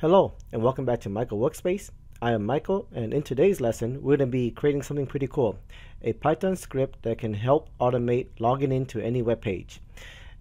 Hello and welcome back to Michael Workspace. I am Michael and in today's lesson we're going to be creating something pretty cool. A Python script that can help automate logging into any web page.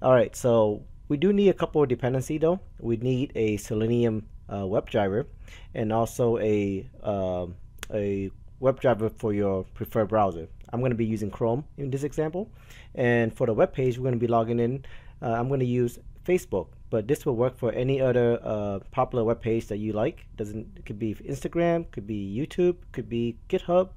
Alright so we do need a couple of dependency though. We need a Selenium uh, WebDriver and also a, uh, a WebDriver for your preferred browser. I'm going to be using Chrome in this example and for the web page we're going to be logging in. Uh, I'm going to use Facebook but this will work for any other uh, popular web page that you like. Doesn't could be Instagram, could be YouTube, could be GitHub,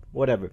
whatever.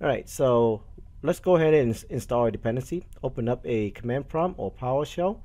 All right, so let's go ahead and install our dependency. Open up a command prompt or PowerShell,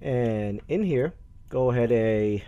and in here, go ahead a.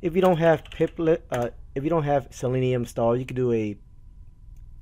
If you don't have piplet, uh, if you don't have Selenium installed, you could do a.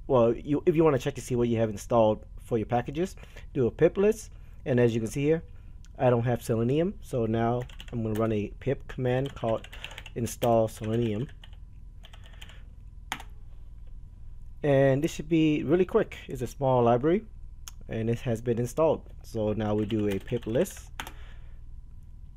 Well, you if you want to check to see what you have installed for your packages, do a pip list, and as you can see here, I don't have Selenium, so now I'm going to run a pip command called install Selenium. And this should be really quick. It's a small library and it has been installed. So now we do a pip list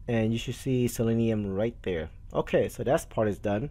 and you should see Selenium right there. Okay, so that part is done.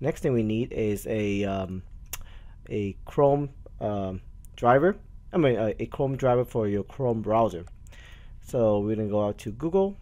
Next thing we need is a um, a Chrome um, driver. I mean uh, a Chrome driver for your Chrome browser. So we're gonna go out to Google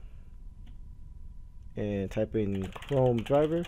and type in Chrome driver.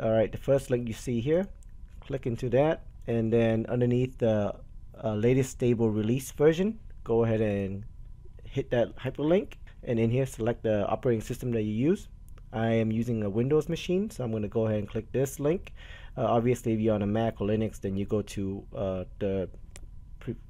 Alright, the first link you see here, click into that and then underneath the uh, latest stable release version, go ahead and hit that hyperlink and in here select the operating system that you use. I am using a Windows machine, so I'm going to go ahead and click this link. Uh, obviously, if you're on a Mac or Linux, then you go to uh, the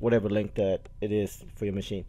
whatever link that it is for your machine.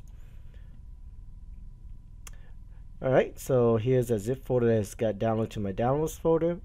Alright, so here's a zip folder that's got download to my downloads folder.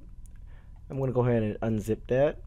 I'm going to go ahead and unzip that.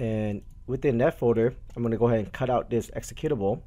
And within that folder, I'm going to go ahead and cut out this executable.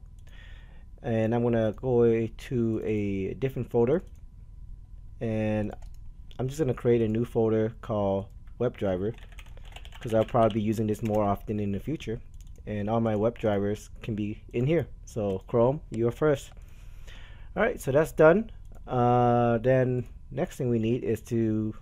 And I'm going to go to a different folder. And I'm just going to create a new folder called WebDriver because I'll probably be using this more often in the future and all my web drivers can be in here. So Chrome you're first. Alright so that's done. Uh, then next thing we need is to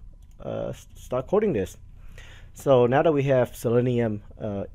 uh, start coding this. So now that we have Selenium uh,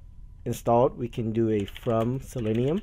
installed we can do a from Selenium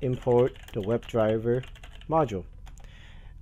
import the WebDriver module.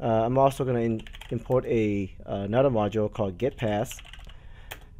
Uh, I'm also going to import a another module called getPass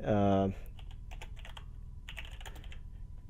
uh,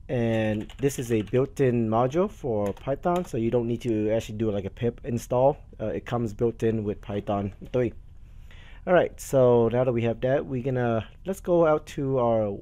and this is a built-in module for Python so you don't need to actually do like a pip install. Uh, it comes built in with Python 3 alright so now that we have that we're gonna let's go out to our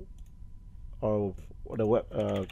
our the web uh,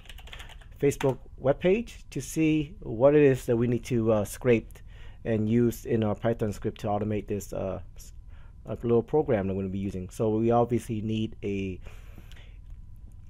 Facebook web page to see what it is that we need to uh, scrape and use in our Python script to automate this uh, little program that we're going to be using. So we obviously need a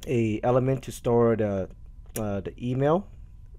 a element to store the uh, the email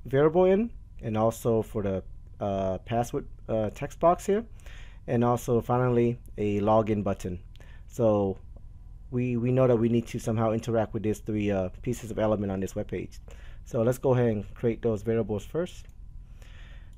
variable in and also for the uh, password uh, text box here and also finally a login button. So we we know that we need to somehow interact with these three uh, pieces of element on this web page so let's go ahead and create those variables first.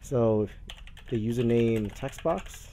So the username text box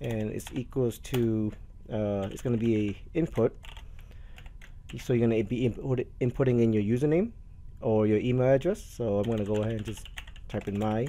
and it's equals to uh, it's going to be a input so you're going to be input, inputting in your username or your email address? So I'm going to go ahead and just type in my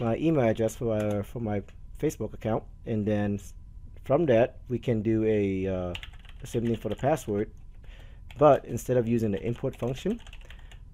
my email address for, uh, for my Facebook account. And then from that we can do a uh, same thing for the password. But instead of using the import function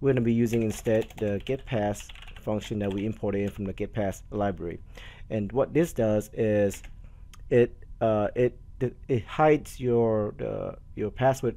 we're going to be using instead the getPass function that we imported in from the getPass library. And what this does is it uh, it it hides your your password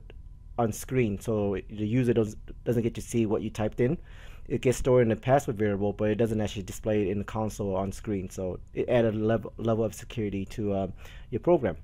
on screen. So the user doesn't doesn't get to see what you typed in. It gets stored in the password variable but it doesn't actually display it in the console or on screen. So it added a level, level of security to um, your program.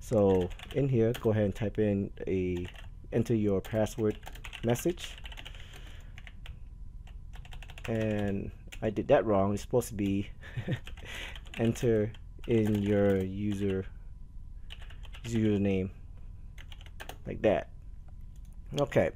So in here go ahead and type in a enter your password message. And I did that wrong. It's supposed to be enter in your user username like that okay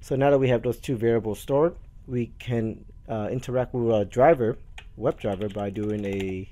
so now that we have those two variables stored we can uh, interact with our driver, WebDriver, by doing a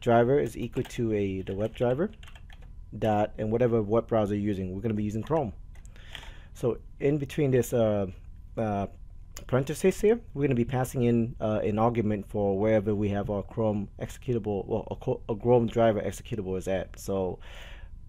driver is equal to a the WebDriver dot and whatever web browser you're using. We're going to be using Chrome. So in between this uh, uh, parentheses here, we're going to be passing in uh, an argument for wherever we have our Chrome executable, well, a, a Chrome driver executable is at. So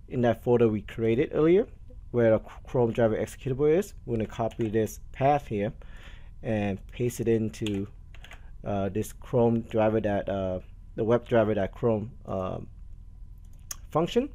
in that folder we created earlier, where the Chrome driver executable is, we're going to copy this path here and paste it into uh, this Chrome driver that uh, the web driver that Chrome um, function.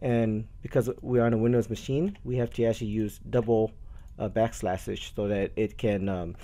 And because we're on a Windows machine, we have to actually use double uh, backslashes so that it can um,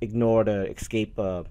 ignore the escape, uh,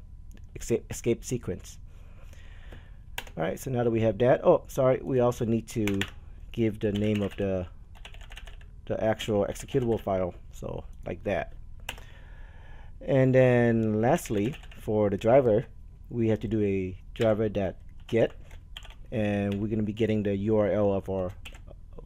escape escape sequence. All right, so now that we have that, oh, sorry, we also need to give the name of the the actual executable file, so like that. And then lastly, for the driver, we have to do a driver.get, and we're going to be getting the URL of our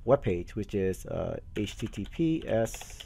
web page, which is uh, https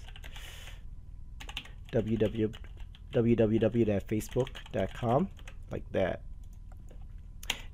www www.facebook.com like that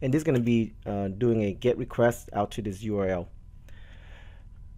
and this is going to be uh, doing a get request out to this URL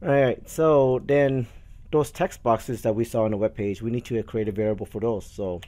alright so then those text boxes that we saw on the web page we need to create a variable for those. So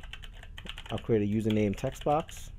I'll create a username text box.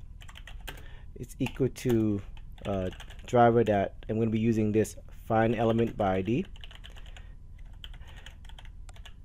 It's equal to uh, driver that I'm going to be using this find element by ID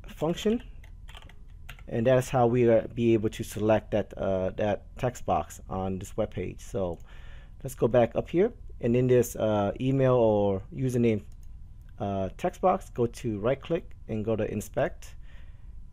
function and that's how we are be able to select that uh, that text box on this web page so let's go back up here and in this uh, email or username uh, text box go to right click and go to inspect.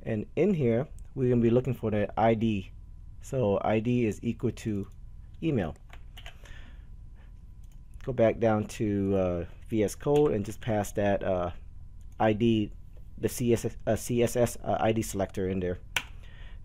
And in here we're gonna be looking for the ID so ID is equal to email. Go back down to uh, VS Code and just pass that uh, ID the CSS, uh, CSS uh, ID selector in there.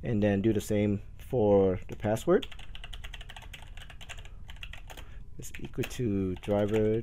And then do the same for the password. It's equal to driver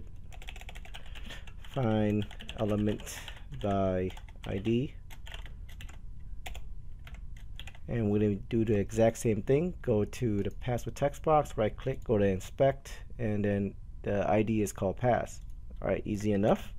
find element by ID and we're going to do the exact same thing go to the password text box right click go to inspect and then the ID is called pass alright easy enough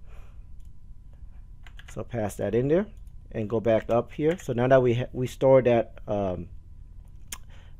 so pass that in there and go back up here. So now that we we store that, um,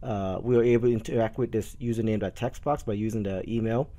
uh, we are able to interact with this username.text text box by using the email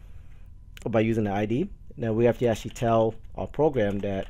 or by using the ID. Now we have to actually tell our program that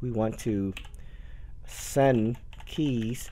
we want to send keys,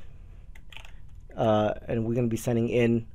uh, and we're going to be sending in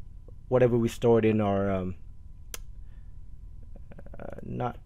whatever we stored in our um, uh, not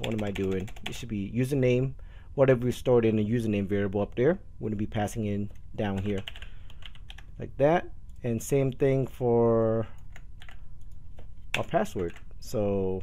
what am I doing? It should be username whatever we stored in the username variable up there we're going to be passing in down here like that and same thing for our password so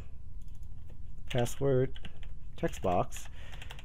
password text box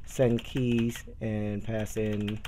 send keys and pass in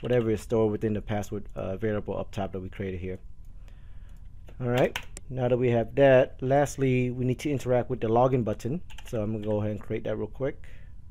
whatever is stored within the password uh, variable up top that we created here. Alright now that we have that lastly we need to interact with the login button. So I'm gonna go ahead and create that real quick.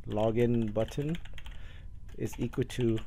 Login button is equal to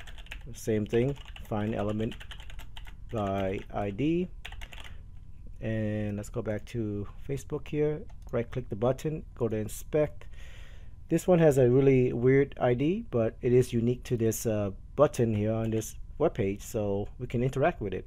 same thing find element by ID and let's go back to Facebook here right click the button go to inspect. This one has a really weird ID but it is unique to this uh, button here on this web page so we can interact with it.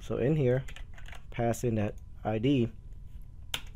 So in here pass in that ID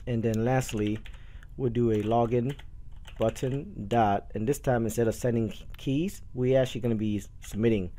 and then lastly we'll do a login button dot and this time instead of sending keys we actually going to be submitting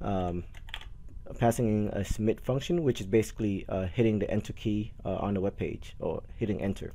um, passing in a submit function which is basically uh, hitting the enter key uh, on the web page or hitting enter.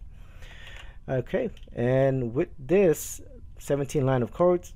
Okay and with this 17 line of code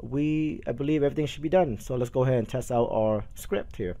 we I believe everything should be done. So let's go ahead and test out our script here.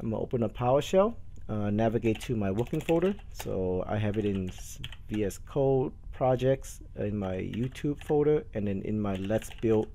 I'm gonna open up PowerShell uh, navigate to my working folder. So I have it in VS Code projects in my YouTube folder and then in my Let's Build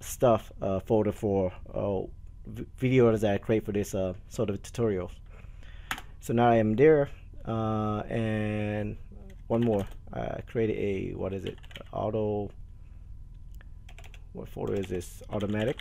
stuff uh, folder for uh, videos that I create for this uh, sort of tutorials. So now I am there uh, and one more. I created a, what is it, auto, what folder is this, automatic.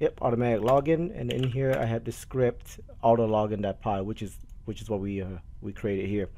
Yep automatic login. And in here I have the script auto login.py which is which is what we uh, we created here.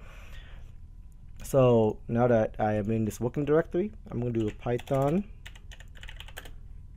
So now that I am in this working directory I'm going to do a python.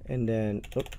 And then oops,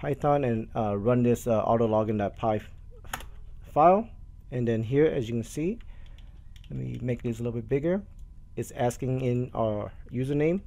python and uh, run this uh, auto login.py file. And then here as you can see let me make this a little bit bigger. It's asking in our username.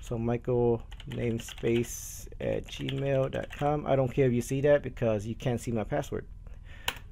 So Michael namespace at gmail.com I don't care if you see that because you can't see my password.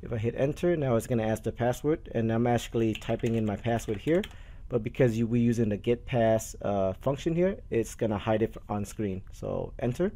If I hit enter now it's going to ask the password. And I'm actually typing in my password here. But because you, we're using the get pass uh, function here it's gonna hide it on screen. So enter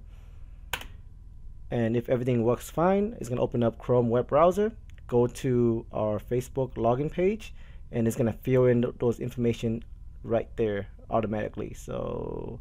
and if everything works fine it's gonna open up Chrome web browser go to our Facebook login page and it's gonna fill in th those information right there automatically. So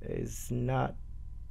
it's not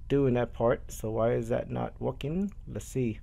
doing that part so why is that not working? Let's see.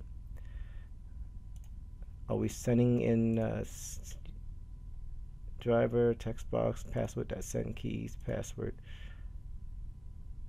Are we sending in uh, driver text box password that send keys password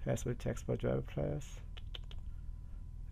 password text box driver class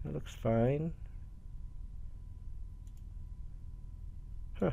that looks fine huh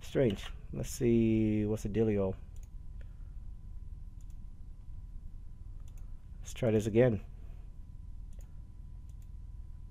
strange let's see what's the dealio let's try this again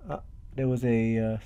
uh, there was a uh,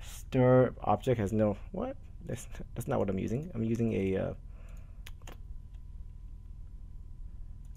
str object has no what that's that's not what I'm using. I'm using a uh,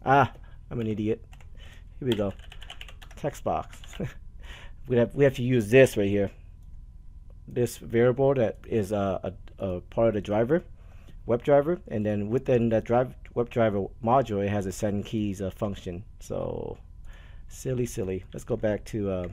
ah. I'm an idiot. Here we go. Text box. we have we have to use this right here. This variable that is a, a, a part of the driver, web driver, and then within that drive web driver module, it has a send keys uh, function. So silly, silly. Let's go back to uh,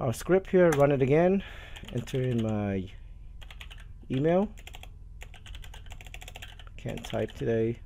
our script here. Run it again enter in my email. Can't type today.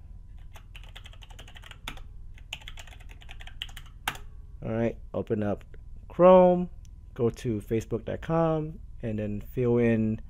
Alright, open up Chrome, go to facebook.com, and then fill in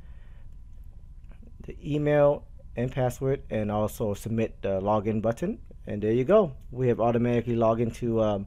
the email and password and also submit the login button. And there you go. We have automatically logged into um,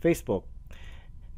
Facebook.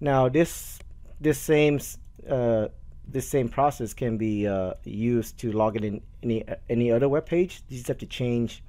Now this this same uh, this same process can be uh, used to log in in any any other web page. You just have to change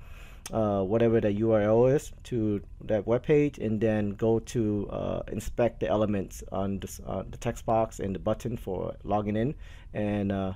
uh, whatever the URL is to that web page, and then go to uh, inspect the elements on this, uh, the text box and the button for logging in, and uh,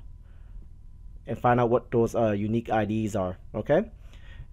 and find out what those uh, unique IDs are. Okay,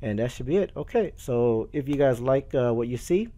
and that should be it. Okay, so if you guys like what you see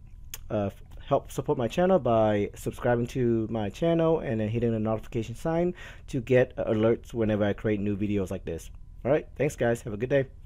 help support my channel by subscribing to my channel and then hitting the notification sign to get alerts whenever I create new videos like this. Alright, thanks guys. Have a good day.